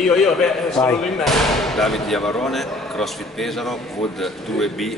Io, io, beh, sono Vai. in mezzo. Davide Iavarone, CrossFit Pesaro, Wood 2B,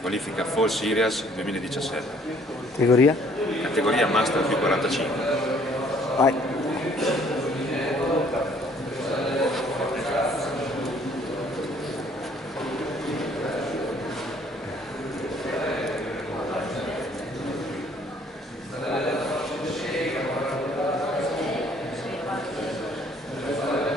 qualifica Fall Series 2017. Categoria? Categoria Master più 45. Vai.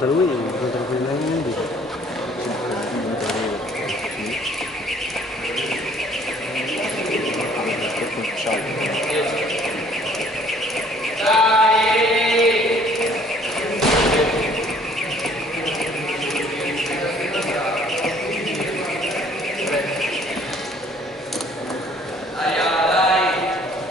Mi conta lui, là in video.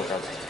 Otto, eh?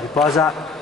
Riposa.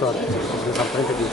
Todos, são 30 dias.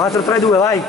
4, 3, 2, vai!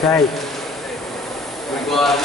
Sei. 3, 2, vai!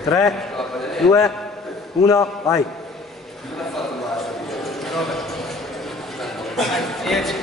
6 3 2 1 vai It's